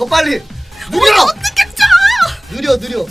더 빨리! 느려! 어떻게 쳐? 느려 느려.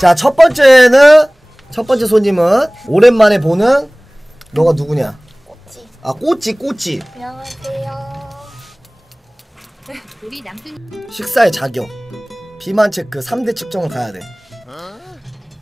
자 첫 번째는 첫 번째 손님은 오랜만에 보는 너가 누구냐? 꼬치. 아 꼬찌 꼬찌. 안녕하세요. 우리 남순 식사의 자격 비만 체크 3대 측정을 가야 돼.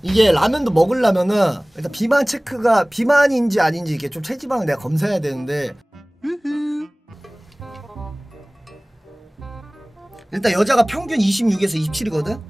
이게 라면도 먹으려면은 일단 비만 체크가 비만인지 아닌지 이게 좀 체지방을 내가 검사해야 되는데 일단 여자가 평균 26에서 27이거든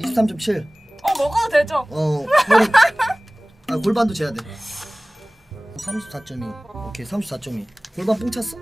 23.7 어 먹어도 되죠? 어 골, 아 골반도 재야 돼 34.2 오케이 34.2 골반 뽕 찼어?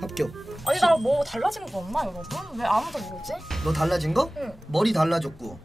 합격 아니 나 뭐 달라진 거 없나 여러분? 왜 아무도 모르지? 너 달라진 거? 응. 머리 달라졌고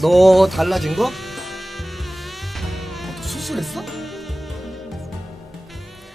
너 달라진 거? 어, 너 수술했어?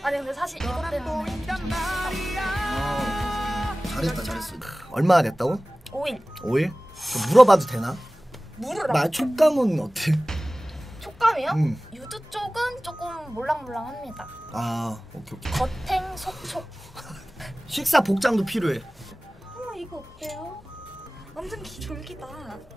아니 근데 사실 이것 때문에 아, 잘했다 잘했어 얼마나 됐다고? 5일 5일? 물어봐도 되나? 물으라. 나 촉감은 어때? 촉감이요? 음. 유두 쪽은 조금 몰랑몰랑합니다. 아 오케이 오케이 겉행 속촉. 식사 복장도 필요해 어 이거 어때요? 완전 기졸기다.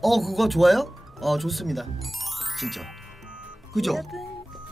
어 그거 좋아요? 어 좋습니다 진짜 그죠?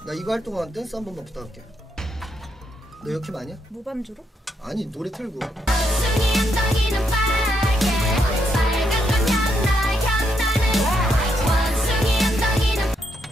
나 이거 할 동안 댄스 한 번만 부탁할게 너 역캠 아니야? 무반주로? 아니 노래 틀고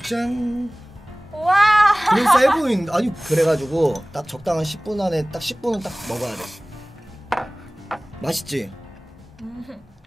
짠 와. 그래 세 보인 아니 그래가지고 딱 적당한 10분 안에 딱 10분은 딱 먹어야 돼 맛있지?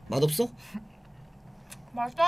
맛없어? 맛있어.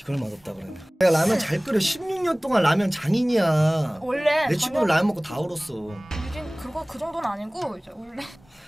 이걸 맛없다 그러네. 내가 라면 잘 끓여. 16년 동안 라면 장인이야. 원래 내 친구들 라면 먹고 다 울었어. 유진 그거 그 정도는 아니고 이제 원래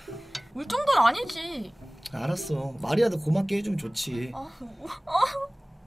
울 정도는 아니지. 알았어. 말이라도 고맙게 해주면 좋지. 아,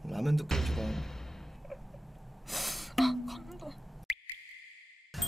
라면도 끓여줘봐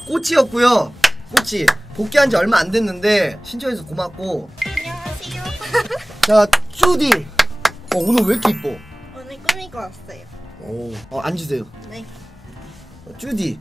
꼬치였고요. 꼬치. 복귀한 지 얼마 안 됐는데 신청해서 고맙고. 안녕하세요. 자 쭈디. 어 오늘 왜 이렇게 이뻐 꾸미고 왔어요. 오 어, 앉으세요 네. 어, 쭈디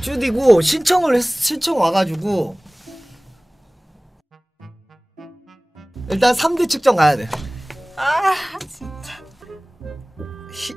쭈디고 신청을 했, 신청 와가지고 일단 3대 측정 가야 돼 아 진짜.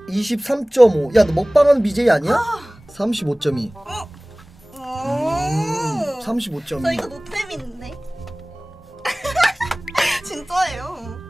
23.5 야 너 먹방하는 BJ 아니야? 35.2 음, 오. 35.2 저 이거 노템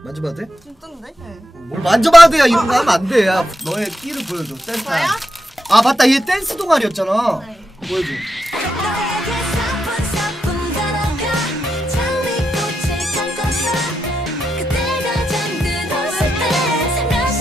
만져봐도 돼? 진짜인데? 네. 뭘 만져봐도 돼야 이런 거 하면 안 돼. 야, 너의 끼를 보여줘. 댄스. 저요? 아 맞다. 얘 댄스 동아리였잖아. 네. 보여줘.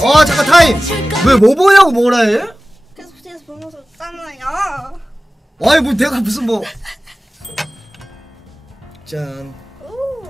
어 잠깐 타임. 왜 뭐 보냐고 뭐라 해? 계속 뒤에서 보면서 웃잖아요. 아이 뭐 내가 무슨 뭐. 짠. 오.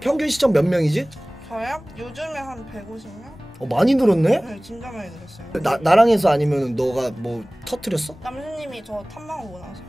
평균 시청 몇 명이지? 저요? 요즘에 한 150명? 어 많이 늘었네. 네, 진짜 많이 들었어요. 나 나랑 해서 아니면 너가 뭐 터트렸어? 남수님이 저 탐방 오고 나서.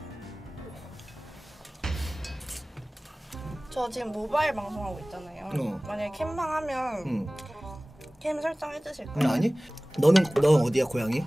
저 지금 모바일 방송하고 있잖아요. 어. 만약에 캠방 하면 응. 캠 설정해 주실 응 거예요? 아니? 너는 너 어디야 고향이?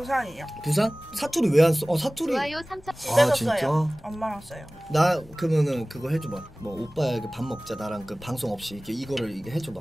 부산이요. 부산? 사투리 왜 안 써? 어 사투리. 좋아요 3천 집에서 아, 진짜? 써요. 엄마랑 써요. 나 그러면은 그거 해줘봐. 뭐 오빠야 이렇게 밥 먹자 나랑 그 방송 없이 이렇게 이거를 이게 해줘봐.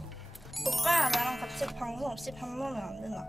오빠야 나랑 같이 방송 없이 밥 먹으면 안 되나?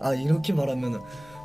아 이렇게 말하면은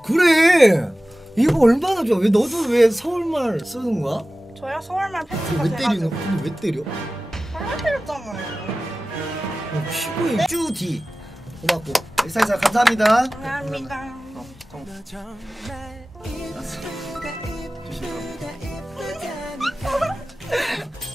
그래. 이거 얼마나 좋아. 왜 너도 왜 서울말 쓰는 거야? 저야 서울말 팬티가 왜 때리는? 근데 왜 때려? 잘못 때렸잖아요. 어, 피고에 쭈디 고맙고 일사일사 감사합니다. 감사합니다. 정-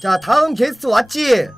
자 다음 게스트 왔지?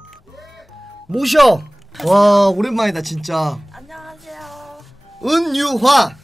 모셔. 와 오랜만이다 진짜. 안녕하세요. 은유화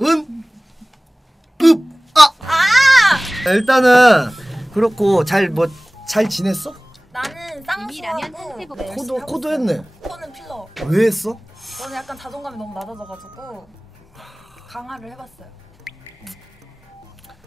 은 읍. 아. 일단은 그렇고 잘 뭐 잘 지냈어? 나는 이미 라면 쌍수하고 한 네, 코도 있어요. 했네. 코는 필러. 왜 했어? 저는 약간 자존감이 너무 낮아져가지고 강화를 해봤어요.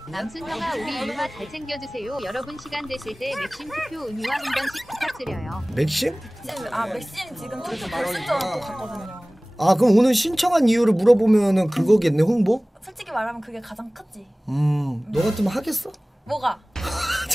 남순 형아 우리 유화 잘 챙겨주세요 여러분 시간 되실 때 맥심 투표 은유화 한 번씩 부탁드려요 맥심? 지금 아 맥심 지금 좀 결승전 또 갔거든요. 아 그럼 오늘 신청한 이유를 물어보면은 그거겠네 홍보? 솔직히 말하면 그게 가장 크지. 음 너 같으면 하겠어? 뭐가?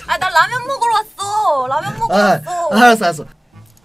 아, 나 라면 먹으러 왔어. 라면 먹으러 아 왔어. 알았어 알았어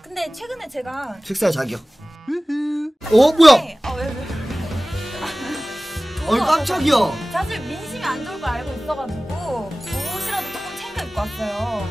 근데 최근에 제가 식사에 자기야 어 뭐야 네, 아, 왜, 왜. 어이 깜짝이야 사실 민심이 안 좋을 걸 알고 있어가지고 옷이라도 조금 챙겨 입고 왔어요.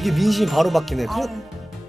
이게 민심이 바로 바뀌네 아우.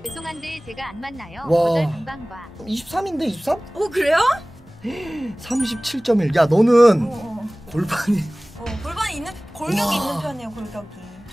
죄송한데 제가 안 만나요. 와. 금방과. 23인데 23? 어 그래요? 37.1. 야 너는 어, 어. 골반이 어, 골반이 있는 골격이 와. 있는 편이에요. 골격이.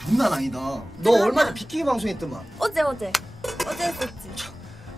장난 아니다. 너 얼마 전에 비키니 방송했더만. 어제 어제 어제 했었지.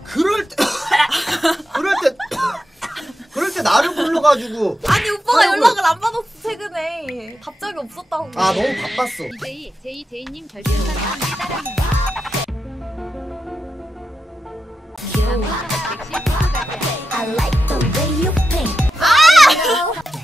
그럴 때 그럴 때 그럴 때 나를 불러가지고 아니 오빠가 아이고. 연락을 안 받았어 최근에. 갑자기 없었다고. 아 너무 바빴어. DJ JJ님 별풍선 포토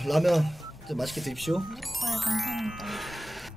라면 좀 맛있게 드십시오. 네 감사합니다.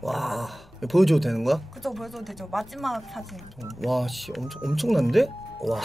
와 보여줘도 되는 거야? 그죠 보여줘도 되죠. 마지막 사진. 와 씨 엄청 엄청난데? 와.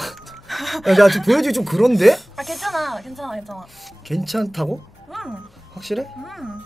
야, 야 지금 보여주기 좀 그런데? 아 괜찮아 괜찮아 괜찮아. 괜찮다고? 음 확실해? 음.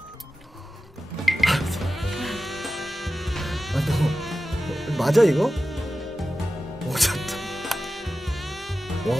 아, 너, 맞아 이거? 오 좋다. 와.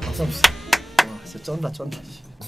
박수 한번 쳐. 와 진짜 쩐다 쩐다.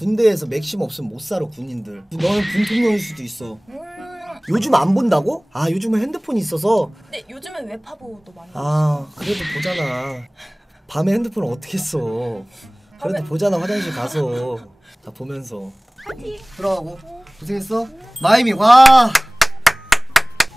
군대에서 맥심 없으면 못 살아 군인들. 너는 군통령일 수도 있어. 음. 요즘 안 본다고? 아 요즘은 핸드폰이 있어서. 근데 요즘엔 웹하보도 많이. 아 그래도 보잖아. 밤에 핸드폰을 어떻게 써? 그래도 보잖아 화장실 가서. 다 보면서. 들어가고 고생했어. 마이미 와.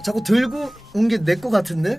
자꾸 들고 온 게 내 거 같은데?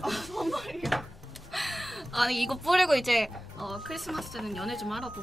아니 이거 뿌리고 이제 어, 크리스마스 때는 연애 좀 하라고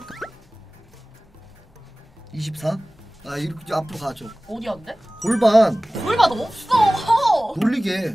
24? 아 이렇게 앞으로 가죠. 어디였는데? 골반 골반 없어. 놀리게.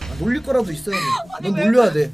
아, 놀릴 거라도 있어야 돼. 넌 놀려야 돼.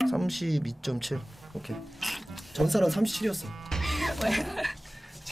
32.7. 오케이. 전 사람 37이었어.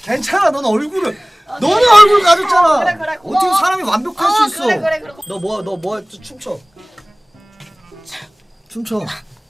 괜찮아. 넌 얼굴을 너는 얼굴 가졌잖아. 그래, 그래, 고마워. 어떻게 사람이 완벽할 어, 수 있어? 그래, 그래, 그래. 너뭐너뭐 춤춰. 춤춰.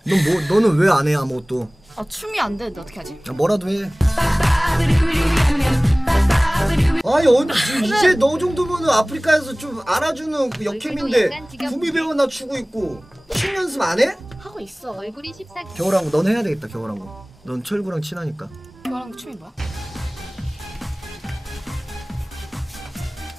넌 뭐 너는 왜 안 해 아무것도? 아 춤이 안 되는데 어떻게 하지? 야, 뭐라도 해. 아니 언 이제 너 정도면은 아프리카에서 좀 알아주는 그 역캠인데. 구미 배우나 추고 있고 춤 연습 안 해? 하고 있어 얼굴이 14. 겨울왕국 넌 해야 되겠다 겨울왕국. 넌 철구랑 친하니까. 교환한 춤이 뭐야?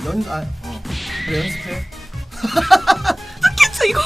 연 아, 어. 그래 연습해. 알겠어 이거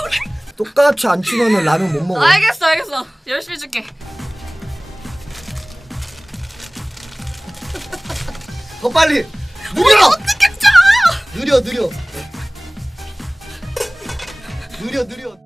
똑같이 안 추면은 라면 못 먹어. 알겠어 알겠어 열심히 줄게 더 빨리. 느려. 어떻게 쳐? 느려 느려. 느려 느려.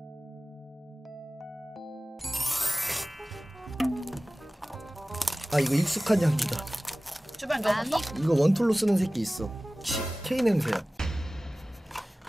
아 이거 익숙한 향기다. 주변 넣었어? 이거 원툴로 쓰는 새끼 있어. 치, K 냄새야.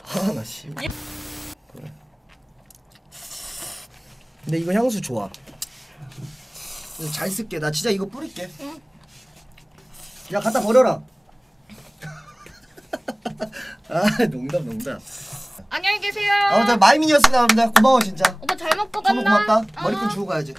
아나 씨. 그래. 근데 이거 향수 좋아. 이거 잘 쓸게. 나 진짜 이거 뿌릴게. 야 갖다 버려라. 아 농담 농담. 안녕히 계세요 아무튼 마이미니였습니다. 여러분들 고마워 진짜. 오빠 잘 먹고 선물 간다 고맙다. 어, 머리끈 주고 가야지.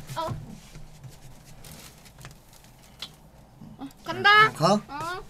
간다 가. 어.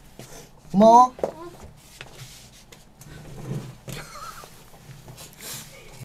고마워.